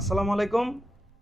আসসালামু আলাইকুম।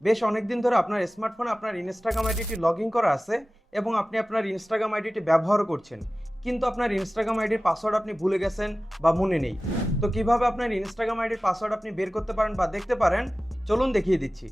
বেশ অনেক দিন ধরে আপনার স্মার্টফোনে আপনার ইনস্টাগ্রাম আইডিটি লগ ইন করা আছে এবং আপনি আপনার ইনস্টাগ্রাম আইডিটি ব্যবহারও করছেন। কিন্তু আপনার ইনস্টাগ্রাম আইডির পাসওয়ার্ড আপনি ভুলে গেছেন বা মনে নেই। তো কীভাবে আপনার ইনস্টাগ্রাম আইডির পাসওয়ার্ড আপনি বের করতে পারেন বা দেখতে পারেন, চলুন দেখিয়ে দিচ্ছি।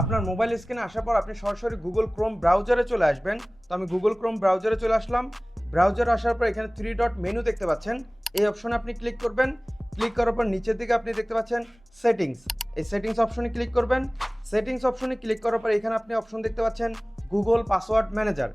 আপনার মোবাইল স্ক্রিনে আসার পর আপনি সরাসরি গুগল ক্রোম ব্রাউজারে চলে আসবেন। তো আমি গুগল ক্রোম ব্রাউজারে চলে আসলাম। ব্রাউজারে আসার পর এখানে থ্রি ডট মেনু দেখতে পাচ্ছেন। এই অপশনে আপনি ক্লিক করবেন। ক্লিক করার পর নিচের দিকে আপনি দেখতে পাচ্ছেন সেটিংস। এই সেটিংস অপশনে ক্লিক করবেন। সেটিংস অপশনে ক্লিক করার পর এখানে আপনি অপশন দেখতে পাচ্ছেন গুগল পাসওয়ার্ড ম্যানেজার।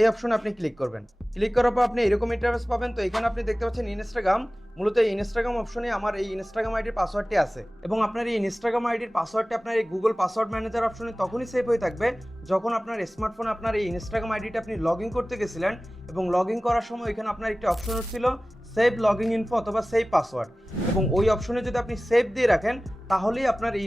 এই অপশনে আপনি ক্লিক করবেন। ক্লিক করার পর আপনি এরকম ইন্টারফেস পাবেন। তো এখানে আপনি দেখতে পাচ্ছেন ইনস্টাগ্রাম মূলত এই ইনস্টাগ্রাম অপশনে আমার এই ইনস্টাগ্রাম আইডির পাসওয়ার্ডটি আছে। এবং আপনার এই ইনস্টাগ্রাম আইডির পাসওয়ার্ডটি আপনার এই গুগল পাসওয়ার্ড ম্যানেজার অপশনে তখনই সেভ হয়ে থাকবে, যখন আপনার স্মার্টফোনে আপনার এই ইনস্টাগ্রাম আইডিটা আপনি লগ ইন করতে গেছিলেন এবং লগ ইন করার সময় এখানে আপনার একটি অপশন ছিল সেভ লগিং ইনফো অথবা সেভ পাসওয়ার্ড এবং ওই অপশনে যদি আপনি সেভ দিয়ে রাখেন, তাহলেই আপনার এই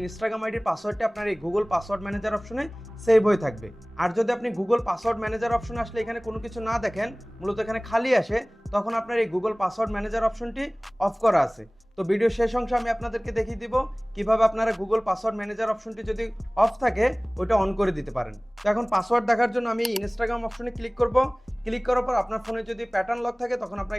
ইনস্টাগ্রাম আইডির পাসওয়ার্ডটি আপনার এই গুগল পাসওয়ার্ড ম্যানেজার অপশনে সেভ হয়ে থাকবে। আর যদি আপনি গুগল পাসওয়ার্ড ম্যানেজার অপশনে আসলে এখানে কোনো কিছু না দেখেন মূলত এখানে খালি আসে, তখন আপনার এই গুগল পাসওয়ার্ড ম্যানেজার অপশনটি অফ করা আছে। তো ভিডিও শেষ অংশে আমি আপনাদেরকে দেখিয়ে দিব কীভাবে আপনারা গুগল পাসওয়ার্ড ম্যানেজার অপশনটি যদি অফ থাকে ওটা অন করে দিতে পারেন। তো এখন পাসওয়ার্ড দেখার জন্য আমি ইনস্টাগ্রাম অপশনে ক্লিক করব। ক্লিক করার পর আপনার ফোনে যদি প্যাটার্ন লক থাকে, তখন আপনার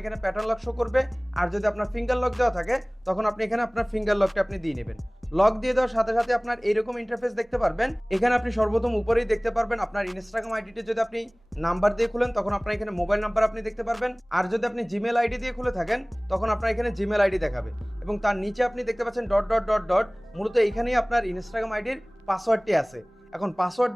এখানে প্যাটার্ন লক শো করবে। আর যদি আপনার ফিঙ্গার লক দেওয়া থাকে, তখন আপনি এখানে আপনার ফিঙ্গার লকটা আপনি দিয়ে নেবেন। লক দিয়ে দেওয়ার সাথে সাথে আপনার এইরকম ইন্টারফেস দেখতে পারবেন। এখানে আপনি সর্বপ্রথম উপরেই দেখতে পারবেন আপনার ইনস্টাগ্রাম আইডিটি যদি আপনি নাম্বার দিয়ে খুলেন, তখন আপনার এখানে মোবাইল নাম্বার আপনি দেখতে পারবেন। আর যদি আপনি জিমেল আইডি দিয়ে খুলে থাকেন, তখন আপনার এখানে জিমেল আইডি দেখাবে। এবং তার নিচে আপনি দেখতে পাচ্ছেন ডট ডট ডট ডট মূলত এখানেই আপনার ইনস্টাগ্রাম আইডির পাসওয়ার্ডটি আছে। এখন পাসওয়ার্ড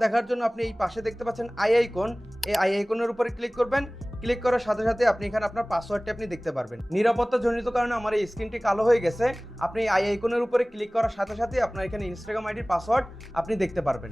দেখার জন্য আপনি এই পাশে দেখতে পাচ্ছেন আই আইকন। এই আই আইকনের উপরে ক্লিক করবেন। ক্লিক করার সাথে সাথে আপনি এখানে আপনার পাসওয়ার্ডটি আপনি দেখতে পারবেন। নিরাপত্তা জনিত কারণে আমার এই স্ক্রিনটি কালো হয়ে গেছে। আপনি আই আইকনের উপরে ক্লিক করার সাথে সাথে আপনার এখানে ইনস্টাগ্রাম আইডির পাসওয়ার্ড আপনি দেখতে পারবেন।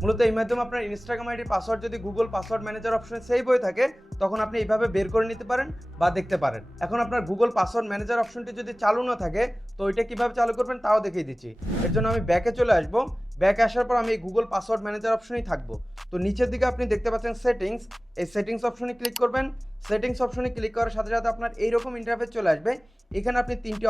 মূলত এই মাধ্যমে আপনার ইনস্টাগ্রাম আইডির পাসওয়ার্ড যদি গুগল পাসওয়ার্ড ম্যানেজার অপশনে সেভ হয়ে থাকে, তখন আপনি এইভাবে বের করে নিতে পারেন বা দেখতে পারেন। এখন আপনার গুগল পাসওয়ার্ড ম্যানেজার অপশনটি যদি চালু না থাকে, তো ওইটা কীভাবে চালু করবেন তাও দেখিয়ে দিচ্ছি। এর জন্য আমি ব্যাকে চলে আসব। ব্যাকে আসার পর আমি এই গুগল পাসওয়ার্ড ম্যানেজার অপশনেই থাকব। তো নিচের দিকে আপনি দেখতে পাচ্ছেন সেটিংস এই সেটিংস অপশনে ক্লিক করবেন। সেটিংস অপশনে ক্লিক করার সাথে সাথে আপনার এইরকম ইন্টারফেস চলে আসবে। এখানে আপনি তিনটি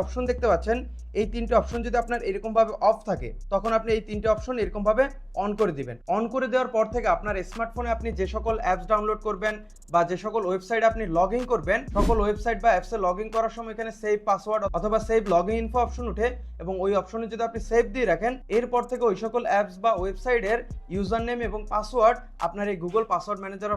অপশন দেখতে পাচ্ছেন। এই তিনটি অপশন যদি আপনার এরকমভাবে অফ থাকে, তখন আপনি এই তিনটি অপশন এরকমভাবে অন করে দিবেন। অন করে দেওয়ার পর থেকে আপনার স্মার্টফোনে আপনি যে সকল অ্যাপস ডাউনলোড করবেন বা যে সকল ওয়েবসাইট আপনি লগ ইন করবেন, সকল ওয়েবসাইট বা অ্যাপসে লগ ইন করার সময় এখানে সেভ পাসওয়ার্ড অথবা save log in info option উঠে এবং ওই অপশনে যদি আপনি সেভ দিয়ে রাখেন, এরপর থেকে ওই সকল অ্যাপস বা ওয়েবসাইটের ইউজার নেম এবং পাসওয়ার্ড আপনার এই গুগল পাসওয়ার্ড ম্যানেজার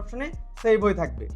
অপশনে সেভ হয়ে থাকবে।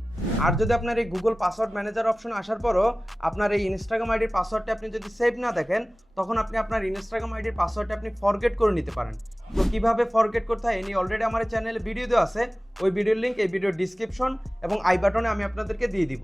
আর যদি আপনার এই গুগল পাসওয়ার্ড ম্যানেজার অপশন আসার পরও আপনার এই ইনস্টাগ্রাম আইডির পাসওয়ার্ডটা আপনি যদি সেভ না দেখেন, তখন আপনি আপনার ইনস্টাগ্রাম আইডির পাসওয়ার্ডটা আপনি ফরগেট করে নিতে পারেন। তো কীভাবে ফরগেট করতে হয় এনি অলরেডি আমার চ্যানেলে ভিডিও দেওয়া আছে। ওই ভিডিওর লিঙ্ক এই ভিডিওর ডিসক্রিপশন এবং আই বাটনে আমি আপনাদেরকে দিয়ে দিব।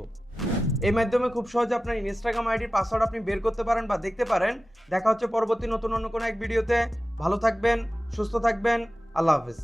এই মাধ্যমে খুব সহজে আপনার ইনস্টাগ্রাম আইডির পাসওয়ার্ড আপনি বের করতে পারেন বা দেখতে পারেন। দেখা হচ্ছে পরবর্তী নতুন অন্য কোনো এক ভিডিওতে ভালো থাকবেন, সুস্থ থাকবেন, আল্লাহ হাফিজ।